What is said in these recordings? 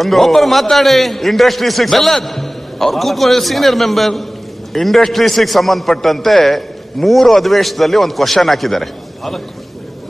ಒಂದು ಒಬ್ಬರು ಮಾತಾಡಿ. ಇಂಡಸ್ಟ್ರಿ ಸಿಕ್ಸ್ ಅವ್ರು ಕೂತ್ಕೊಂಡು ಸೀನಿಯರ್ ಮೆಂಬರ್ ಇಂಡಸ್ಟ್ರೀಸಿಗೆ ಸಂಬಂಧಪಟ್ಟಂತೆ ಮೂರು ಅಧಿವೇಶನದಲ್ಲಿ ಒಂದು ಕ್ವಶನ್ ಹಾಕಿದ್ದಾರೆ.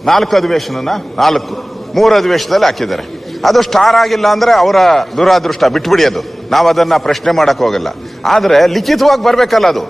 ನಾಲ್ಕು ಅಧಿವೇಶನನ? ನಾಲ್ಕು. ಮೂರು ಅಧಿವೇಶನದಲ್ಲಿ ಹಾಕಿದ್ದಾರೆ. ಅದು ಸ್ಟಾರ್ ಆಗಿಲ್ಲ ಅಂದ್ರೆ ಅವರ ದುರಾದೃಷ್ಟ ಬಿಟ್ಬಿಡಿ ಅದು. ನಾವು ಅದನ್ನ ಪ್ರಶ್ನೆ ಮಾಡಕ್ ಹೋಗಲ್ಲ. ಆದ್ರೆ ಲಿಖಿತವಾಗಿ ಬರ್ಬೇಕಲ್ಲ ಅದು.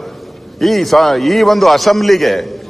ಈ ಈ ಒಂದು ಅಸೆಂಬ್ಲಿಗೆ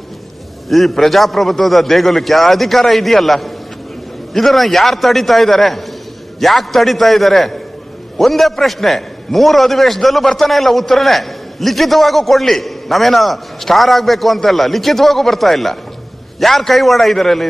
ಈ ಪ್ರಜಾಪ್ರಭುತ್ವದ ದೇಗುಲಕ್ಕೆ ಅಧಿಕಾರ ಇದೆಯಲ್ಲ? ಇದನ್ನ ಯಾರು ತಡಿತಾ ಇದ್ದಾರೆ? ಯಾಕೆ ತಡಿತಾ ಇದ್ದಾರೆ? ಒಂದೇ ಪ್ರಶ್ನೆ ಮೂರು ಅಧಿವೇಶನದಲ್ಲೂ ಬರ್ತಾನೆ ಇಲ್ಲ ಉತ್ತರನೇ. ಲಿಖಿತವಾಗೂ ಕೊಡ್ಲಿ ನಾವೇನ ಸ್ಟಾರ್ ಆಗ್ಬೇಕು ಅಂತೆಲ್ಲ ಲಿಖಿತವಾಗೂ ಬರ್ತಾ ಇಲ್ಲ. ಯಾರು ಕೈವಾಡ ಇದಾರೆ ಅಲ್ಲಿ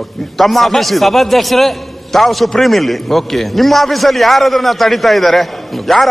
ಓಕೆ ತಮ್ಮ ಆಫೀಸ್ ಸಭಾಧ್ಯಕ್ಷರೇ? ತಾವು ಸುಪ್ರೀಂ ಇಲ್ಲಿ. ಓಕೆ ನಿಮ್ಮ ಆಫೀಸಲ್ಲಿ ಯಾರು ಅದನ್ನ ತಡಿತಾ ಇದ್ದಾರೆ? ಯಾರ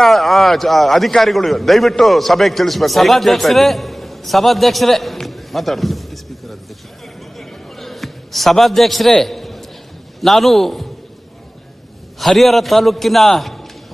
ಅಧಿಕಾರಿಗಳು? ದಯವಿಟ್ಟು ಸಭೆಗೆ ತಿಳಿಸ್ಬೇಕು. ಸಭಾಧ್ಯಕ್ಷರೇ ಸಭಾಧ್ಯಕ್ಷರೇ. ಮಾತಾಡು. ಸಭಾಧ್ಯಕ್ಷರೇ ನಾನು ಹರಿಹರ ತಾಲೂಕಿನ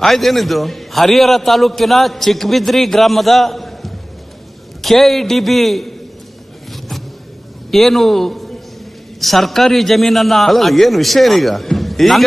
ಆಯ್ತೇನಿದ್ದು ಹರಿಹರ ತಾಲೂಕಿನ ಚಿಕ್ಕಬಿದ್ರಿ ಗ್ರಾಮದ ಕೆಇಡಿಬಿ ಏನು ಸರ್ಕಾರಿ ಜಮೀನನ್ನ ಅಲ್ಲ ಏನ್ ವಿಷಯ ಏನೀಗ? ಈಗ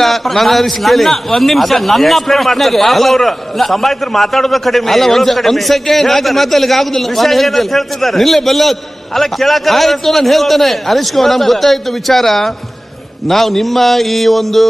ಕೇಳಿ? ಒಂದ್ ನಿಮಿಷ ನನ್ನ. ಪ್ರಶ್ನೆಗೆ ಸಂಬಾಯ್ತರು ಮಾತಾಡೋದು ಕಡಿಮೆ ಅಲ್ಲ ಒಂದ್ ಸೆಕೆಂಡ್. ಮಾತಾಡ್ಲಿಕ್ಕೆ ಆಗುದಿಲ್ಲ. ನಿಲ್ಲೆ ಬೆಲ್ಲದ್ ಅಲ್ಲ ಕೇಳಕ್ಕೆ ಆಯ್ತು ನಾನು ಹೇಳ್ತೇನೆ. ಹರೀಶ್ ಕುಮಾರ್ ನಮ್ಗೆ ಗೊತ್ತಾಯ್ತು ವಿಚಾರ. ನಾವು ನಿಮ್ಮ ಈ ಒಂದು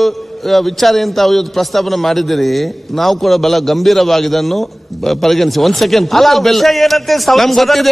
ವಿಚಾರ ಏನ್ ತಾವು ಇವತ್ತು ಪ್ರಸ್ತಾಪನೆ ಮಾಡಿದ್ದೀರಿ ನಾವು ಕೂಡ ಬಹಳ ಗಂಭೀರವಾಗಿ ಇದನ್ನು ಬ- ಪರಿಗಣಿಸಿ. ಒಂದ್ ಸೆಕೆಂಡ್ ಅಲ್ಲ, ವಿಷಯ ಏನಂತೆ? ಸೌ- ನಮ್ಗೆ ಗೊತ್ತಿದೆ.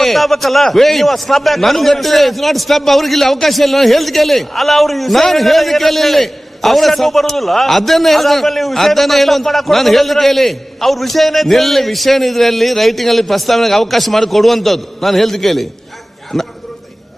ಇಟ್ಸ್ ನಾಟ್ ಸ್ಟಬ್ ಅವ್ರಿಗೆ ಇಲ್ಲಿ ಅವಕಾಶ ಇಲ್ಲ. ನಾನು ಹೇಳ್ದು ಕೇಳಿ. ಅಲ್ಲ ಅವ್ರು ನಾನು ಹೇಳ್ದು ಕೇಳಿ ಇಲ್ಲಿ. ಅವರ ಅದನ್ನ ಅದನ್ನ ಹೇಳು ನಾನು ಹೇಳ್ದು ಕೇಳಿ. ಅವ್ರ ವಿಷಯ ಹೇಳಿ. ವಿಷಯ ಇದರಲ್ಲಿ ರೈಟಿಂಗ್ ಅಲ್ಲಿ ಪ್ರಸ್ತಾವನೆಗೆ ಅವಕಾಶ ಮಾಡಿ ಕೊಡುವಂತದ್ದು ನಾನು ಹೇಳ್ದು ಕೇಳಿ. ನ-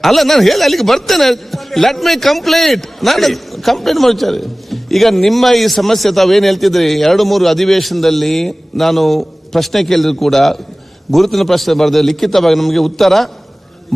ಅಲ್ಲ ನಾನು ಹೇಳಿ ಅಲ್ಲಿಗೆ ಬರ್ತೇನೆ. ಲೆಟ್ ಮೈ ಕಂಪ್ಲೇಂಟ್ ನಾನು ಕಂಪ್ಲೇಂಟ್ ಮಾಡ್ತಾರೆ ಈಗ ನಿಮ್ಮ ಈ ಸಮಸ್ಯೆ ತಾವೇನು ಹೇಳ್ತಿದ್ರಿ? ಎರಡು ಮೂರು ಅಧಿವೇಶನದಲ್ಲಿ ನಾನು ಪ್ರಶ್ನೆ ಕೇಳಿದ್ರು ಕೂಡ ಗುರುತಿನ ಪ್ರಶ್ನೆ ಬರೆದ ಲಿಖಿತವಾಗಿ ನಮಗೆ ಉತ್ತರ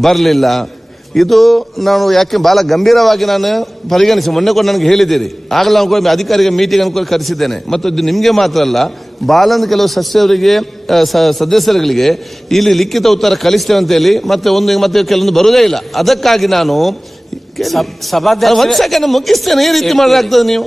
ಬರಲಿಲ್ಲ. ಇದು ನಾನು ಯಾಕೆ ಬಹಳ ಗಂಭೀರವಾಗಿ ನಾನು ಪರಿಗಣಿಸಿ ಮೊನ್ನೆ ಕೂಡ ನನಗೆ ಹೇಳಿದ್ದೀರಿ. ಆಗಲ್ಲ ನಾವು ಕೂಡ ಅಧಿಕಾರಿಗೆ ಮೀಟಿಂಗ್ ಅನ್ಕೊಂಡು ಕರೆಸಿದ್ದೇನೆ. ಮತ್ತು ಇದು ನಿಮಗೆ ಮಾತ್ರ ಅಲ್ಲ ಬಾಲನ ಕೆಲವು ಸದಸ್ಯರಿಗೆ ಸದಸ್ಯರುಗಳಿಗೆ ಇಲ್ಲಿ ಲಿಖಿತ ಉತ್ತರ ಕಲಿಸ್ತೇವೆ ಅಂತ ಹೇಳಿ ಮತ್ತೆ ಒಂದು ಮತ್ತೆ ಕೆಲವೊಂದು ಬರುವುದೇ ಇಲ್ಲ. ಅದಕ್ಕಾಗಿ ನಾನು ಸಭಾಧ್ಯಕ್ಷ ಸಭಾಧ್ಯಕ್ಷರೇ ಒಂದ್ ಸೆಕೆಂಡ್ ಮುಗಿಸ್ತೇನೆ. ಈ ರೀತಿ ಮಾಡಲಾಗ್ತದೆ ನೀವು.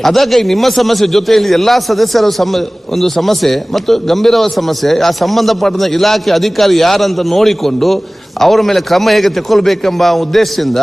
ಅದಕ್ಕಾಗಿ ನಿಮ್ಮ ಸಮಸ್ಯೆ ಜೊತೆಯಲ್ಲಿ ಎಲ್ಲಾ ಸದಸ್ಯರ ಸಮ ಒಂದು ಸಮಸ್ಯೆ ಮತ್ತು ಗಂಭೀರವಾದ ಸಮಸ್ಯೆ ಆ ಸಂಬಂಧಪಟ್ಟ ಇಲಾಖೆ ಅಧಿಕಾರಿ ಯಾರಂತ ನೋಡಿಕೊಂಡು ಅವರ ಮೇಲೆ ಕ್ರಮ ಹೇಗೆ ತಗೊಳ್ಬೇಕೆಂಬ ಉದ್ದೇಶದಿಂದ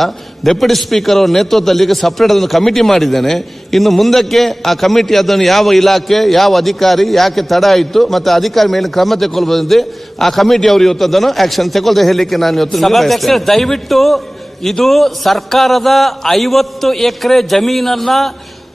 ಡೆಪ್ಯೂಟಿ ಸ್ಪೀಕರ್ ಅವರ ನೇತೃತ್ವದಲ್ಲಿ ಸಪರೇಟ್ ಅದನ್ನು ಕಮಿಟಿ ಮಾಡಿದ್ದೇನೆ. ಇನ್ನು ಮುಂದಕ್ಕೆ ಆ ಕಮಿಟಿ ಅದನ್ನು ಯಾವ ಇಲಾಖೆ ಯಾವ ಅಧಿಕಾರಿ ಯಾಕೆ ತಡ ಆಯಿತು ಮತ್ತು ಅಧಿಕಾರಿ ಮೇಲೆ ಕ್ರಮ ತಗೊಳ್ಬಹುದು ಆ ಕಮಿಟಿ ಅವರು ಇವತ್ತು ಅದನ್ನು ಆಕ್ಷನ್ ತಗೊಳ್ದೆ ಹೇಳಲಿಕ್ಕೆ ನಾನು ಇವತ್ತು ದಯವಿಟ್ಟು ಇದು ಸರ್ಕಾರದ ಐವತ್ತು ಎಕರೆ ಜಮೀನನ್ನ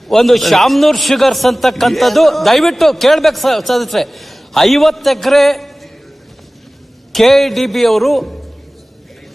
ಒಂದು ಶಾಮ್ನೂರ್ ಶುಗರ್ಸ್ ಅಂತಕ್ಕಂಥದ್ದು ದಯವಿಟ್ಟು ಕೇಳ್ಬೇಕು ಸದಸ್ಯರೇ. ಐವತ್ತು ಎಕರೆ ಕೆ ಡಿ ಬಿ ಅವರು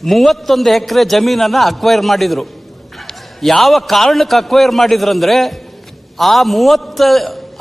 ಮೂವತ್ತೊಂದು ಎಕರೆ ಜಮೀನನ್ನ ಅಕ್ವೈರ್ ಮಾಡಿದ್ರು. ಯಾವ ಕಾರಣಕ್ಕೆ ಅಕ್ವೈರ್ ಮಾಡಿದ್ರಂದ್ರೆ ಆ ಮೂವತ್ತ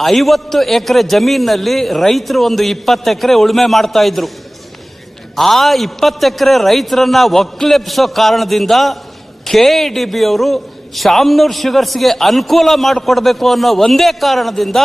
ಐವತ್ತು ಎಕರೆ ಜಮೀನಲ್ಲಿ ರೈತರು ಒಂದು ಇಪ್ಪತ್ತು ಎಕರೆ ಉಳುಮೆ ಮಾಡ್ತಾ ಇದ್ರು. ಆ ಇಪ್ಪತ್ತು ಎಕರೆ ರೈತರನ್ನ ಒಕ್ಲೆಪ್ಸೋ ಕಾರಣದಿಂದ ಕೆ ಡಿ ಬಿ ಅವರು ಶಾಮ್ನೂರ್ ಶುಗರ್ಸ್ಗೆ ಅನುಕೂಲ ಮಾಡಿಕೊಡ್ಬೇಕು ಅನ್ನೋ ಒಂದೇ ಕಾರಣದಿಂದ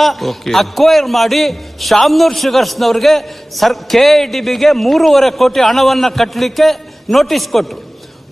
ಅಕ್ವೈರ್ ಮಾಡಿ ಶಾಮ್ನೂರ್ ಶುಗರ್ಸ್ನವ್ರಿಗೆ ಸರ್ ಕೆ ಡಿ ಬಿಗೆ ಮೂರುವರೆ ಕೋಟಿ ಹಣವನ್ನ ಕಟ್ಟಲಿಕ್ಕೆ ನೋಟಿಸ್ ಕೊಟ್ಟರು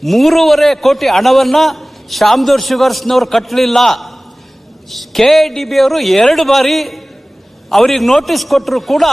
ಮೂರುವರೆ ಕೋಟಿ ಹಣವನ್ನ ಶಾಮ್ನೂರ್ ಶುಗರ್ಸ್ನವ್ರು ಕಟ್ಟಲಿಲ್ಲ ಕೆ ಡಿ ಬಿ ಅವರು ಎರಡು ಬಾರಿ ಅವ್ರಿಗೆ ನೋಟಿಸ್ ಕೊಟ್ಟರು ಕೂಡ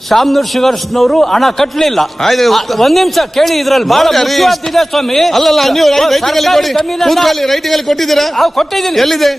ಶಾಮ್ನೂರ್ ಶುಗರ್ಸ್ನವರು ಹಣ ಕಟ್ಟಲಿಲ್ಲ ಒಂದ್ ನಿಮಿಷ ಕೇಳಿ ಇದ್ರಲ್ಲಿ ಬಹಳ ಮುಖ್ಯವಾದ. ಸ್ವಾಮಿ. ಅಲ್ಲಲ್ಲ ನೀವು ರೈಟಿಂಗ್ ಕೊಟ್ಟಿದ್ದೀರಾ? ಕೊಟ್ಟಿದ್ದೀನಿ ಎಲ್ಲಿದೆ?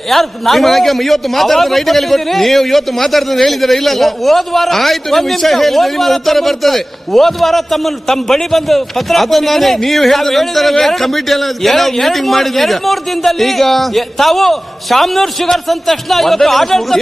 ಯ- ಯಾರು ನಾನು ಇವತ್ತು ಮಾತಾಡಿದ ರೈಟ್ ರೈಟಿಂಗ್ ಅಲ್ಲಿ ಕೊಟ್ಟು ನೀವು ಇವತ್ತು ಮಾತಾಡಿದ್ರೆ ಹೇಳಿದ್ರೆ ಇಲ್ಲ ಹೋದ್ ವಾರ ಆಯ್ತು ವಿಷಯ ಹೇಳಿದ್ರೆ ಉತ್ತರ ಬರ್ತದೆ. ಹೋದ್ ವಾರ ತಮ್ಮ ತಮ್ಮ ಬಳಿ ಬಂದು ಪತ್ರ ಅದನ್ನ. ನೀವು ಹೇಳಿದ ನಂತರ ಕಮಿಟಿ ಎಲ್ಲ ಎರಡು ಮೂರು- ಈಗ. ದಿನದಲ್ಲಿ ಈಗ- ತಾವು ಶಾಮ್ನೂರ್ ಶುಗರ್ಸ್ ಅಂದ ತಕ್ಷಣ ಇವತ್ತು ಆಡಳಿತ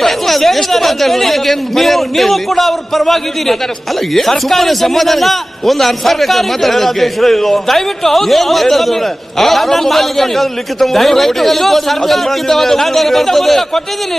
ನೀವು ನೀವು? ಕೂಡ ಅವ್ರ ಪರವಾಗಿದ್ದೀರಿ. ಅಲ್ಲ ಸರ್ಕಾರ ಸಮಾಧಾನ ಒಂದು ಅರ್ಥ ದಯವಿಟ್ಟು ಹೌದು ಮಾತಾಡ್ತಾರೆ? ದಯವಿಟ್ಟು ಉತ್ತರ ಬರ್ತದೆ. ಕೊಟ್ಟಿದ್ದೀನಿ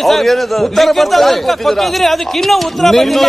ಕೊಟ್ಟಿದ್ದೀನಿ ಅದಕ್ಕೆ ಇನ್ನೂ ಉತ್ತರ ಬಂದಿಲ್ಲ.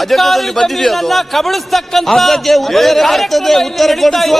ಉತ್ತರ ಉತ್ತರ ಕಾರ್ಯಕ್ರಮ ಉತ್ತರ ನಡೀತಾ ಕೊಡಿಸುವ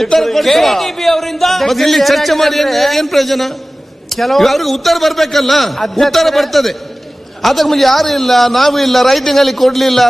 ಉತ್ತರ ಕೊಡಿಸುವ. KDB ಅವರಿಂದ ಇಲ್ಲಿ ಚರ್ಚೆ ಮಾಡಿ ಏನ್- ಪ್ರಯೋಜನ? ಕೆಲವು ಅವ್ರಿಗೆ ಉತ್ತರ ಬರ್ಬೇಕಲ್ಲ? ಉತ್ತರ ಬರ್ತದೆ. ಅದಕ್ಕೆ ಮುಂಚೆ ಯಾರು ಇಲ್ಲ ನಾವು ಇಲ್ಲ ರೈಟಿಂಗ್ ಅಲ್ಲಿ ಕೊಡ್ಲಿಲ್ಲ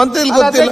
ಮಂತ್ರಿ ಗೊತ್ತಿಲ್ಲ.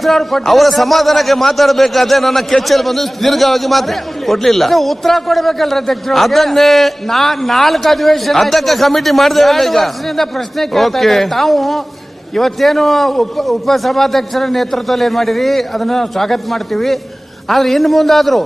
ಅವರ ಸಮಾಧಾನಕ್ಕೆ ಮಾತಾಡಬೇಕಾದ್ರೆ ನನ್ನ ಕೆಚ್ಚಲ್ಲಿ ಬಂದು ದೀರ್ಘವಾಗಿ ಮಾತ್ರ ಕೊಡ್ಲಿಲ್ಲ. ಉತ್ತರ ಕೊಡ್ಬೇಕಲ್ಲ ಅಧ್ಯಕ್ಷರು ಅದನ್ನೇ ನಾಲ್ಕು ಅಧಿವೇಶನ ಅದಕ್ಕೆ ಕಮಿಟಿ ಮಾಡಿದೆ ಪ್ರಶ್ನೆ. ತಾವು ಇವತ್ತೇನು ಉಪ ಉಪಸಭಾಧ್ಯಕ್ಷರ ನೇತೃತ್ವದಲ್ಲಿ ಏನ್ ಮಾಡಿರಿ? ಅದನ್ನ ಸ್ವಾಗತ ಮಾಡ್ತೀವಿ. ಆದ್ರೆ ಇನ್ನು ಮುಂದಾದ್ರು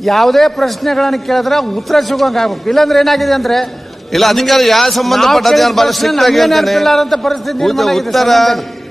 ಯಾವುದೇ ಪ್ರಶ್ನೆಗಳನ್ನು ಕೇಳಿದ್ರೆ ಉತ್ತರ ಸಿಗುವಂಗಾಗ್ಬೇಕು ಆಗ್ಬೇಕು. ಇಲ್ಲಾಂದ್ರೆ ಏನಾಗಿದೆ ಅಂದ್ರೆ ಇಲ್ಲ ಅಧಿಕಾರ ಯಾವ ಸಂಬಂಧಪಟ್ಟ ಉತ್ತರ.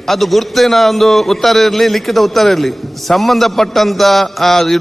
ಅದು ಗುರುತಿನ ಒಂದು ಉತ್ತರ ಇರಲಿ ಲಿಖಿತ ಉತ್ತರ ಇರಲಿ. ಸಂಬಂಧಪಟ್ಟಂತ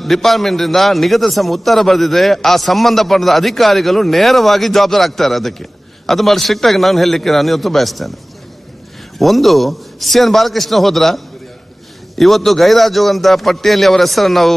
ಡಿಪಾರ್ಟ್ಮೆಂಟ್ ಇಂದ ನಿಗದಿತ ಸಮ ಉತ್ತರ ಬರೆದಿದೆ. ಆ ಸಂಬಂಧಪಟ್ಟ ಅಧಿಕಾರಿಗಳು ನೇರವಾಗಿ ಜವಾಬ್ದಾರ ಆಗ್ತಾರೆ ಅದಕ್ಕೆ. ಅದು ಬಹಳ ಸ್ಟ್ರಿಕ್ಟ್ ಆಗಿ ನಾನು ಹೇಳಲಿಕ್ಕೆ ನಾನು ಇವತ್ತು ಬಯಸ್ತೇನೆ. ಒಂದು ಸಿ ಎನ್ ಬಾಲಕೃಷ್ಣ ಹೋದ್ರ. ಇವತ್ತು ಗೈರಾಜು ಅಂತ ಪಟ್ಟಿಯಲ್ಲಿ ಅವರ ಹೆಸರನ್ನು ನಾವು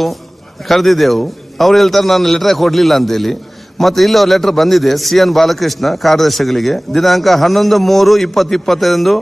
ಕರೆದಿದ್ದೆವು. ಅವ್ರು ಹೇಳ್ತಾರೆ ನಾನು ಲೆಟರ್ ಕೊಡಲಿಲ್ಲ ಅಂತೇಳಿ. ಮತ್ತು ಇಲ್ಲಿ ಅವ್ರ ಲೆಟರ್ ಬಂದಿದೆ, ಸಿ ಎನ್ ಬಾಲಕೃಷ್ಣ ಕಾರ್ಯದರ್ಶಿಗಳಿಗೆ. ದಿನಾಂಕ ಹನ್ನೊಂದು ಮೂರು ಇಪ್ಪತ್ತು ಇಪ್ಪತ್ತೈದು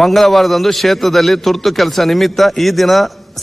ಮಂಗಳವಾರದಂದು ಕ್ಷೇತ್ರದಲ್ಲಿ ತುರ್ತು ಕೆಲಸ ನಿಮಿತ್ತ ಈ ದಿನ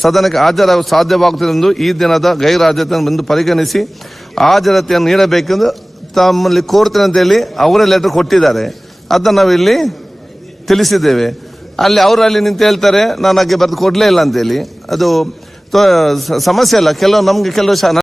ಸದನಕ್ಕೆ ಹಾಜರಾಗಲು ಸಾಧ್ಯವಾಗುತ್ತದೆಂದು ಈ ದಿನದ ಗೈರಾಜ್ಯತೆಯನ್ನು ಬಂದು ಪರಿಗಣಿಸಿ ಹಾಜರತೆಯನ್ನು ನೀಡಬೇಕೆಂದು ತಮ್ಮಲ್ಲಿ ಕೋರ್ತೇನೆ ಅವರೇ ಲೆಟರ್ ಕೊಟ್ಟಿದ್ದಾರೆ. ಅದನ್ನು ನಾವಿಲ್ಲಿ ತಿಳಿಸಿದ್ದೇವೆ. ಅಲ್ಲಿ ಅವರು ಅಲ್ಲಿ ನಿಂತು ಹೇಳ್ತಾರೆ, ನಾನು ಹಾಗೆ ಬರೆದು ಕೊಡಲೇ ಇಲ್ಲ ಅಂತೇಳಿ. ಅದು ಸಮಸ್ಯೆ ಅಲ್ಲ, ಕೆಲವು ನಮಗೆ ಕೆಲವು